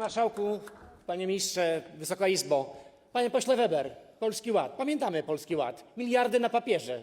Marszałku, panie ministrze, Wysoka Izbo, panie pośle Weber, Polski Ład. Pamiętamy Polski Ład. Miliardy na papierze.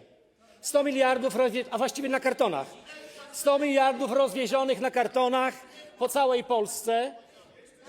100 miliardów, a właściwie na kartonach. 100 miliardów rozwiezionych na kartonach po całej Polsce,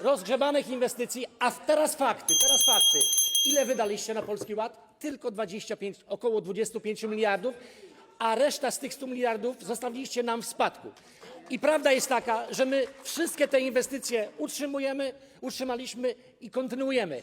rozgrzebanych inwestycji, a teraz fakty, teraz fakty. Ile wydaliście na Polski Ład? Tylko 25, około 25 miliardów, a reszta z tych 100 miliardów zostawiliście nam w spadku. I prawda jest taka, że my wszystkie te inwestycje utrzymujemy, utrzymaliśmy i kontynuujemy.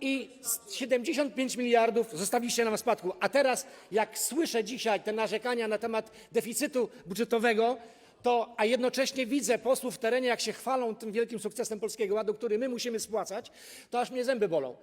I z 75 miliardów zostawiliście nam w spadku. A teraz, jak słyszę dzisiaj te narzekania na temat deficytu budżetowego, to, a jednocześnie widzę posłów w terenie, jak się chwalą tym wielkim sukcesem Polskiego Ładu, który my musimy spłacać, to aż mnie zęby bolą.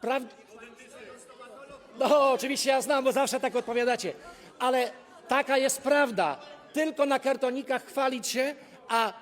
Praw... No, oczywiście ja znam, bo zawsze tak odpowiadacie. Ale taka jest prawda. Tylko na kartonikach chwalić się, a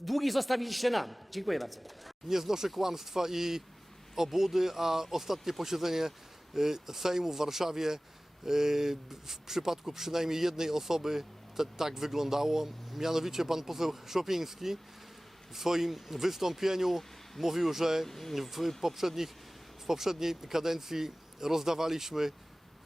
długi zostawiliście nam. Dziękuję bardzo. Nie znoszę kłamstwa i obłudy, a ostatnie posiedzenie y, Sejmu w Warszawie y, w przypadku przynajmniej jednej osoby te, tak wyglądało. Mianowicie pan poseł Szopiński w swoim wystąpieniu mówił, że w, poprzednich, w poprzedniej kadencji rozdawaliśmy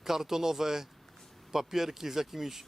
kartonowe papierki z jakimiś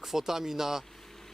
kwotami na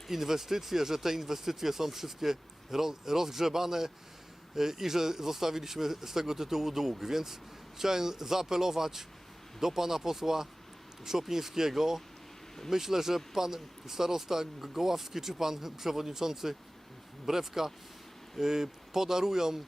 inwestycje, że te inwestycje są wszystkie ro- rozgrzebane y, i że zostawiliśmy z tego tytułu dług. Więc chciałem zaapelować do pana posła Szopińskiego. Myślę, że pan starosta Goławski czy pan przewodniczący Brewka y, podarują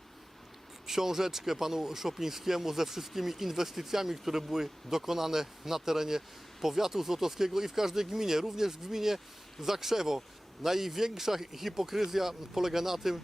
książeczkę panu Szopińskiemu ze wszystkimi inwestycjami, które były dokonane na terenie powiatu złotowskiego i w każdej gminie, również w gminie Zakrzewo. Największa hipokryzja polega na tym,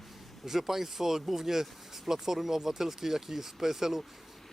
że państwo głównie z Platformy Obywatelskiej, jak i z PSL-u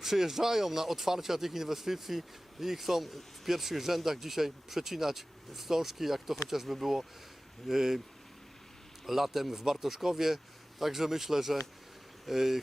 przyjeżdżają na otwarcia tych inwestycji i chcą w pierwszych rzędach dzisiaj przecinać wstążki, jak to chociażby było yy, latem w Bartoszkowie. Także myślę, że y,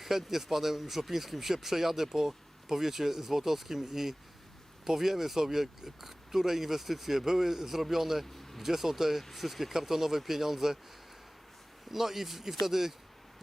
chętnie z panem Szopińskim się przejadę po powiecie złotowskim i powiemy sobie, które inwestycje były zrobione, gdzie są te wszystkie kartonowe pieniądze. No i, i wtedy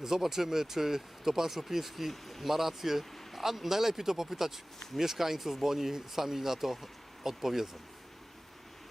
zobaczymy, czy to pan Szopiński ma rację, a najlepiej to popytać mieszkańców, bo oni sami na to odpowiedzą.